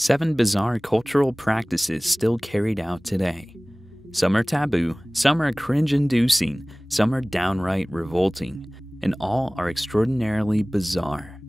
Seven bizarre cultural practices still carried out today. Some are taboo, some are cringe inducing, some are downright revolting, and all are extraordinarily bizarre.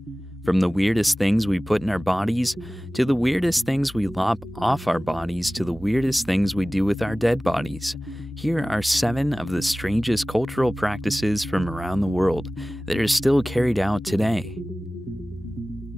From the weirdest things we put in our bodies, to the weirdest things we lop off our bodies, to the weirdest things we do with our dead bodies. Here are seven of the strangest cultural practices from around the world that are still carried out today.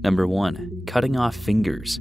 Number one, cutting off fingers.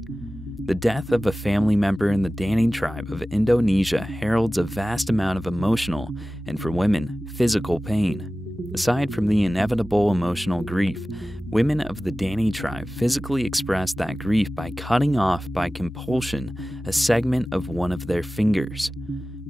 The death of a family member in the Dani tribe of Indonesia heralds a vast amount of emotional, and for women, physical pain. Aside from the inevitable emotional grief, women of the Dani tribe physically express that grief by cutting off by compulsion a segment of one of their fingers.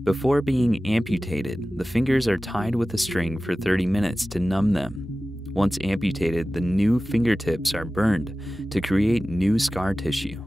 Before being amputated, the fingers are tied with a string for 30 minutes to numb them. Once amputated, the new fingertips are burned to create new scar tissue.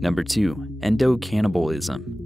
Number 2. Endocannibalism.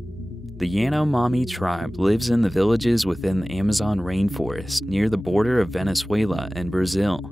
The Yanomami tribe lives in the villages within the Amazon rainforest near the border of Venezuela and Brazil.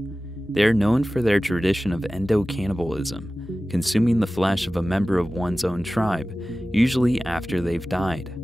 They are known for their tradition of endocannibalism, consuming the flesh of a member of one's own tribe, usually after they've died.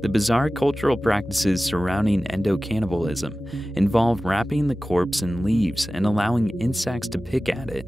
The bizarre cultural practices surrounding endocannibalism involve wrapping the corpse in leaves and allowing insects to pick at it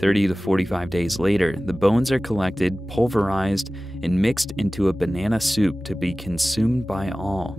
30 to 45 days later, the bones are collected, pulverized, and mixed into a banana soup to be consumed by all.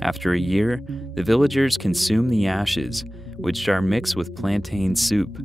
After a year, the villagers consume the ashes, which are mixed with plantain soup.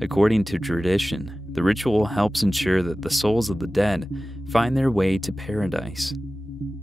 According to tradition, the ritual helps ensure that the souls of the dead find their way to paradise.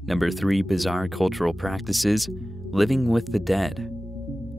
Number 3 Bizarre Cultural Practices Living with the Dead.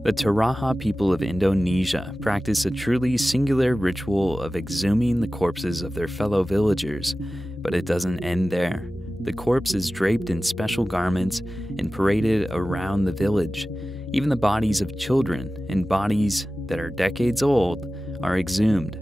The Toraja people of Indonesia practice a truly singular ritual of exhuming the corpses of their fellow villagers, but it doesn't end there. The corpse is draped in special garments and paraded around the village. Even the bodies of children and bodies that are decades old are exhumed.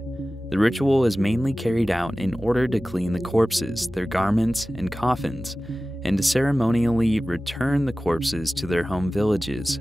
The ritual is mainly carried out in order to clean the corpses, their garments, and coffins, and to ceremonially return the corpses to their home villages.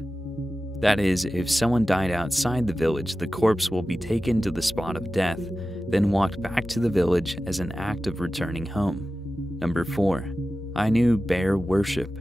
That is, if someone died outside the village, the corpse will be taken to the spot of death, then walked back to the village as an act of returning home. Number 4. Ainu Bear Worship.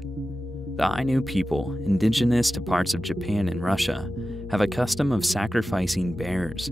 The Ainu people, indigenous to parts of Japan and Russia, have a custom of sacrificing bears.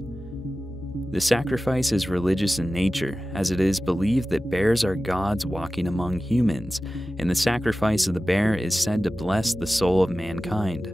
The sacrifice is religious in nature, as it is believed that bears are gods walking among humans, and the sacrifice of the bear is said to bless the soul of mankind.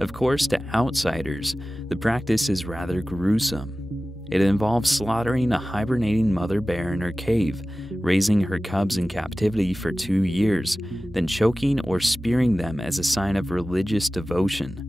Of course, to outsiders, the practice is rather gruesome. It involves slaughtering a hibernating mother bear in her cave, raising her cubs in captivity for two years, then choking or spearing them as a sign of religious devotion.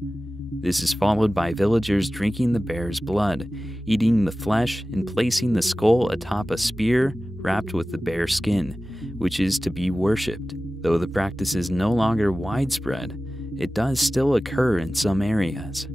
This is followed by villagers drinking the bear's blood, eating the flesh, and placing the skull atop a spear wrapped with the bear skin, which is to be worshipped. Though the practice is no longer widespread, it does still occur in some areas.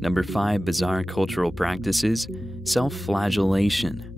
Number 5 Bizarre Cultural Practices Self flagellation.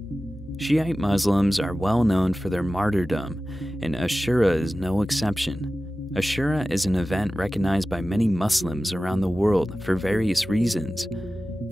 Shiite Muslims are well known for their martyrdom, and Ashura is no exception. Ashura is an event recognized by many Muslims around the world for various reasons.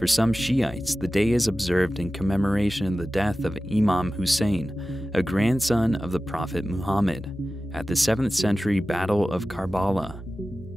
For some Shiites, the day is observed in commemoration of the death of Imam Hussein, a grandson of the Prophet Muhammad, at the 7th century Battle of Karbala.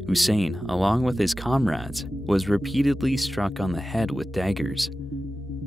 Hussein, along with his comrades, was repeatedly struck on the head with daggers.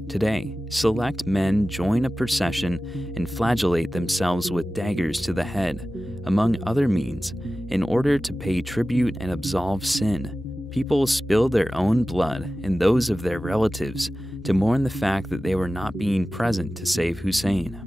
Today, select men join a procession and flagellate themselves with daggers to the head, among other means, in order to pay tribute and absolve sin. People spill their own blood and those of their relatives to mourn the fact that they were not being present to save Hussein.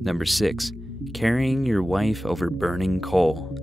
Number 6. Carrying your wife over burning coal.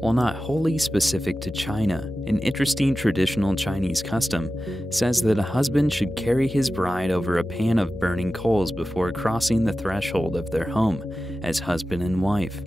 While not wholly specific to China, an interesting traditional Chinese custom says that a husband should carry his bride over a pan of burning coals before crossing the threshold of their home as husband and wife.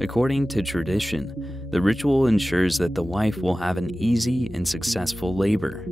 According to tradition, the ritual ensures that the wife will have an easy and successful labor.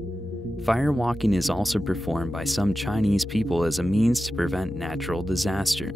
Fire walking is also performed by some Chinese people as a means to prevent natural disaster.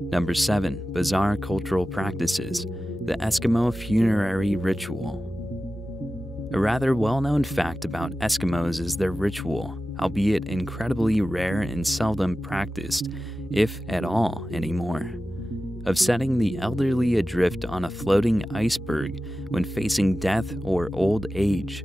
Number 7. Bizarre cultural practices the Eskimo funerary ritual. A rather well known fact about Eskimos is their ritual. albeit incredibly rare and seldom practiced, if at all anymore, of setting the elderly adrift on a floating iceberg when facing death or old age.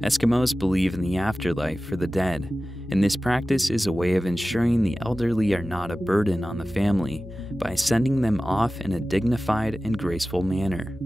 Eskimos believe in the afterlife for the dead, and this practice is a way of ensuring the elderly are not a burden on the family by sending them off in a dignified and graceful manner.